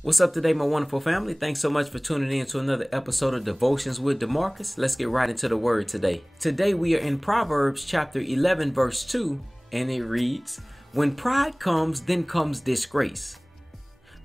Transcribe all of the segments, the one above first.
What's up today, my wonderful family? Thanks so much for tuning in to another episode of Devotions with DeMarcus. Let's get right into the word today. Today we are in Proverbs chapter 11, verse 2, and it reads When pride comes, then comes disgrace.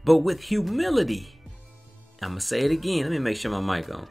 But with humility, I'm going to say it again. Let me make sure my mic on.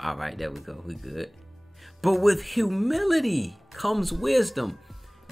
All right, there we go. We good. But with humility comes wisdom.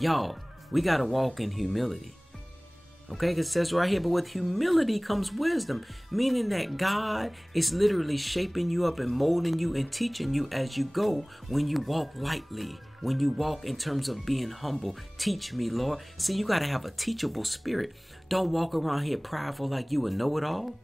Y'all, we got to walk in humility. Okay, it says right here, but with humility comes wisdom, meaning that God is literally shaping you up and molding you and teaching you as you go when you walk lightly, when you walk in terms of being humble. Teach me, Lord. See, you got to have a teachable spirit. Don't walk around here prideful like you a know it all.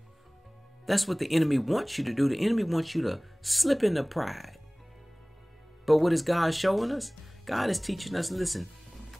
That's what the enemy wants you to do. The enemy wants you to slip into pride. But what is God showing us? God is teaching us listen,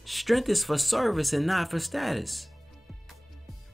strength is for service and not for status.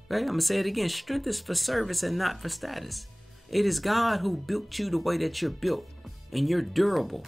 Right? I'm going to say it again. Strength is for service and not for status. It is God who built you the way that you're built and you're durable.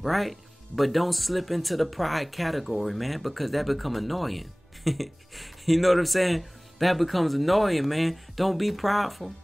Right? But don't slip into the pride category, man, because that become annoying. you know what I'm saying? That becomes annoying, man. Don't be prideful.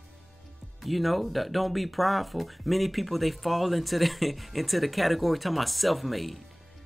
You know, don't be prideful. Many people they fall into the into the category talking about self-made.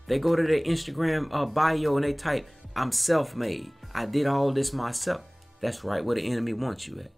They go to their Instagram uh, bio and they type, "I'm self-made. I did all this myself." That's right where the enemy wants you at.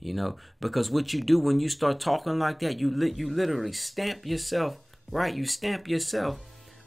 You know, because what you do when you start talking like that, you li- you literally stamp yourself, right? You stamp yourself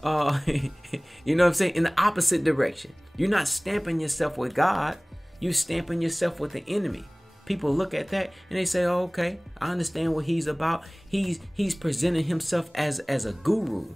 uh you know what I'm saying, in the opposite direction. You're not stamping yourself with God, you're stamping yourself with the enemy. People look at that and they say, oh, "Okay, I understand what he's about. He's he's presenting himself as as a guru."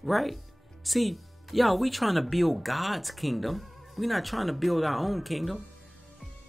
Right? See, y'all, we trying to build God's kingdom we're not trying to build our own kingdom.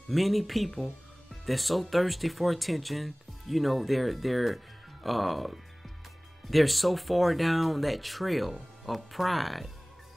Many people, they're so thirsty for attention. You know, they're they're uh, they're so far down that trail of pride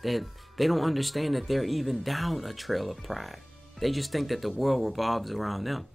that they don't understand that they're even down a trail of pride. They just think that the world revolves around them.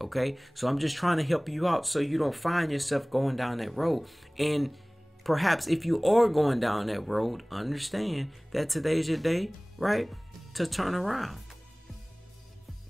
Okay, so I'm just trying to help you out so you don't find yourself going down that road. And perhaps if you are going down that road, understand that today's your day, right? To turn around.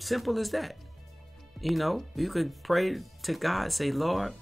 Simple as that. You know, you could pray to God, say, Lord,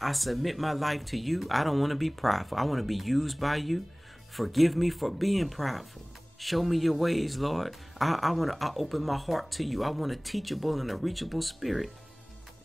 I submit my life to you. I don't want to be prideful. I want to be used by you. Forgive me for being prideful. Show me your ways, Lord. I, I want to I open my heart to you. I want a teachable and a reachable spirit.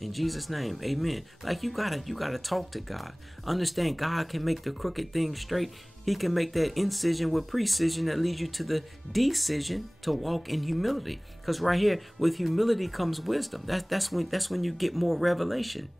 In Jesus' name, amen. Like you gotta you gotta talk to God. Understand God can make the crooked thing straight he can make that incision with precision that leads you to the decision to walk in humility. Because right here, with humility comes wisdom. That's that's when that's when you get more revelation.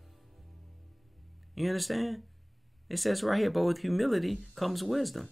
You understand? It says right here, but with humility comes wisdom.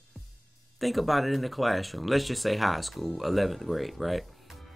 Think about it in the classroom. Let's just say high school, 11th grade, right?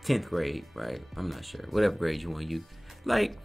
10th grade, right? I'm not sure. Whatever grade you want to use. Like,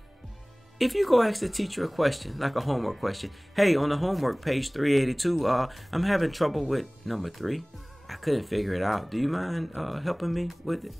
if you go ask the teacher a question, like a homework question, hey, on the homework page 382, uh, I'm having trouble with number three. I couldn't figure it out. Do you mind uh, helping me with it?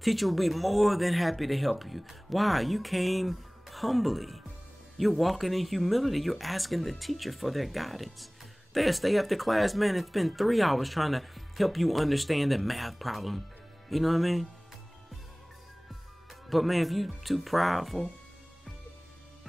Teacher will be more than happy to help you. Why? You came humbly. You're walking in humility. You're asking the teacher for their guidance. They'll stay after class, man, and spend three hours trying to help you understand the math problem. You know what I mean? But man, if you too prideful,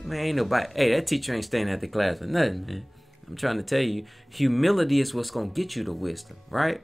Man, ain't nobody. Hey, that teacher ain't staying at the class for nothing, man. I'm trying to tell you, humility is what's gonna get you the wisdom, right?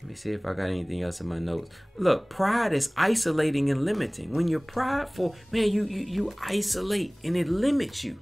Let me see if I got anything else in my notes. Look, pride is isolating and limiting. When you're prideful, man, you you, you isolate and it limits you.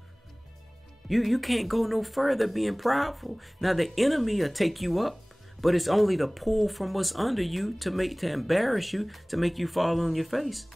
You you can't go no further being prideful. Now the enemy will take you up, but it's only to pull from what's under you to make to embarrass you, to make you fall on your face.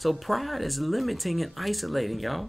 So pride is limiting and isolating, y'all.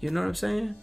You know what I'm saying?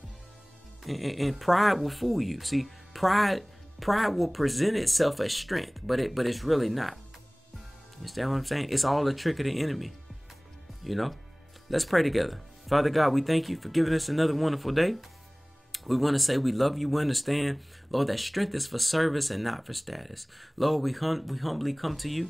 And, and, pride will fool you. See, pride pride will present itself as strength, but it but it's really not. You understand what I'm saying? It's all a trick of the enemy. You know? Let's pray together. Father God, we thank you for giving us another wonderful day. We want to say we love you. We understand, Lord, that strength is for service and not for status. Lord, we, hum- we humbly come to you.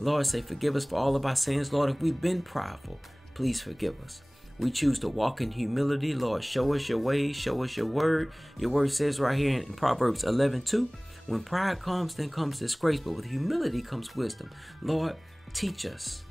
Lord, say, forgive us for all of our sins. Lord, if we've been prideful, please forgive us. We choose to walk in humility. Lord, show us your ways, show us your word. Your word says right here in Proverbs 11 2, when pride comes, then comes disgrace, but with humility comes wisdom. Lord, teach us.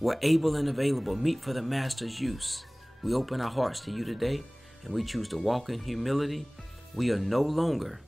We're able and available, meet for the Master's use. We open our hearts to you today and we choose to walk in humility. We are no longer,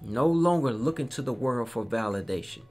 no longer looking to the world for validation.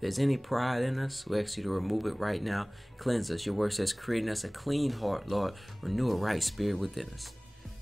There's any pride in us, we ask you to remove it right now. Cleanse us. Your word says, creating us a clean heart, Lord. Renew a right spirit within us.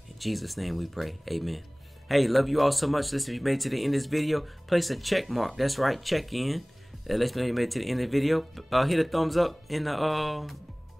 In Jesus' name we pray. Amen. Hey, love you all so much. Listen, if you made to the end of this video, place a check mark. That's right, check in. That lets me know you made it to the end of the video. Uh, hit a thumbs up in the, uh,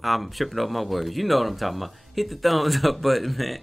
I'm tripping over my words. You know what I'm talking about. Hit the thumbs up button, man.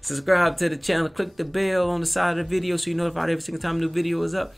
Subscribe to the channel. Click the bell on the side of the video so you're notified every single time a new video is up.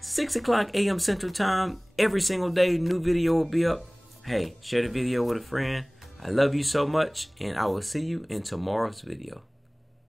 6 o'clock a.m. Central Time. Every single day, new video will be up. Hey, share the video with a friend. I love you so much, and I will see you in tomorrow's video.